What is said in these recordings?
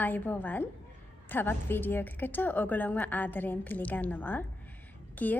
අයිබෝවන් තවත් වීඩියෝ එකකට ඔගොළොන්ව ආදරයෙන් පිළිගන්නවා. ගිය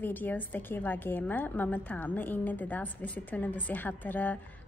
වීඩියෝස් දෙකේ වගේම මම තාම ඉන්න දෙදස් විසිතුන විසි හතර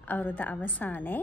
අවුරුද අවසානයේ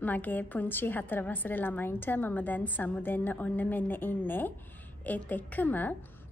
මගේ පුංචි හතර වසර ළමයින්ට මම දැන් සමු දෙන්න ඔන්න මෙන්න ඉන්නේ. ඒත් එක්කම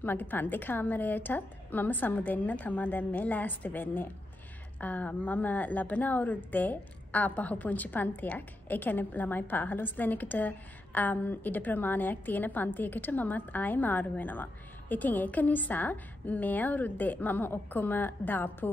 මගේ පන්දිකාමරයටත් මම සමු දෙන්න තමා දැන් මේ ලෑස්ති වෙන්නේ. මම ලබන අවුරුද්දේ ආපහු පුංචි පන්තියක් එකැන ළමයි පාහලොස් දෙනකට ඉඩ ප්‍රමාණයක් තියෙන පන්තියකට මමත් ආය මාරු වෙනවා. ඉතින් ඒක නිසා මේ අවුරුද්දේ මම ඔක්කොම දාපු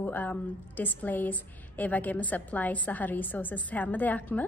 ඩිස්පලේස් ඒ වගේම සප්ලයි සහ රීසෝසස් හැම දෙයක්ම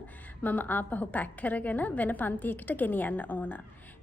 මම ආපහු පැක් කරගෙන වෙන පන්තියකට ගෙනියන්න ඕන.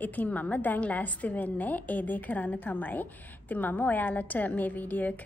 ඉතින් මම දැන් ලෑස්ති වෙන්නේ ඒ දේ කරන්න තමයි. ඉතින් මම ඔයාලට මේ වීඩියෝ එක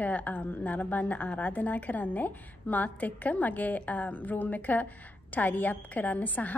නරඹන්න ආරාධනා කරන්නේ මාත් එක්ක මගේ රූම් එක ටයිඩියප් කරන්න සහ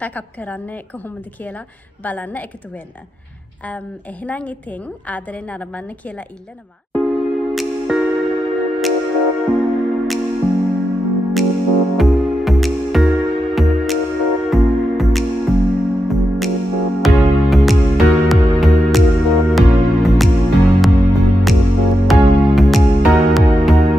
පැකප් කරන්න කොහොමද කියලා බලන්න එකතු වෙන්න. එහෙනම් ඉතින් ආදරෙන් අරඹන්න කියලා ඉල්ලනවා.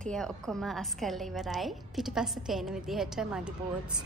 පන්තිය ඔක්කොම අස් කරලා ඉවරයි. පිටිපස්ස පේන විදිහට මගේ බෝට්ස්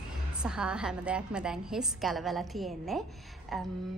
සහ හැම දෙයක්ම දැන් හිස් ගලවලා තියෙන්නේ.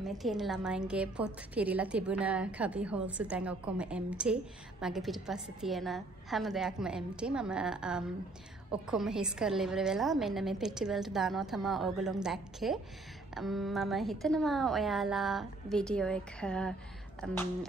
මේ තියෙන ළමයින්ගේ පොත් පිරීලා තිබුණ කබි හෝල්ස් දැන් ඔක්කොම empty. මගේ පිටිපස්ස තියෙන හැම දෙයක්ම empty. මම ඔක්කොම හිස් කරලා ඉවර වෙලා මෙන්න මේ පෙට්ටි වලට දානවා තමයි ඕගොල්ලෝ දැක්කේ. මම හිතනවා ඔයාලා වීඩියෝ එක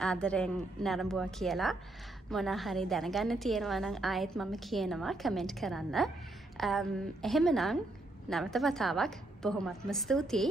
ආදරෙන් නැරඹුවා කියලා මොනා හරි දැනගන්න තියෙනවා නම් ආයෙත් මම කියනවා කමෙන්ට් කරන්න. එහෙමනම් නැවත වතාවක් බොහොමත්ම ස්තුතියි.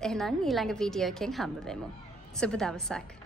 එහෙනම් ඊළඟ වීඩියෝ එකෙන් හම්බ වෙමු. සුබ දවසක්.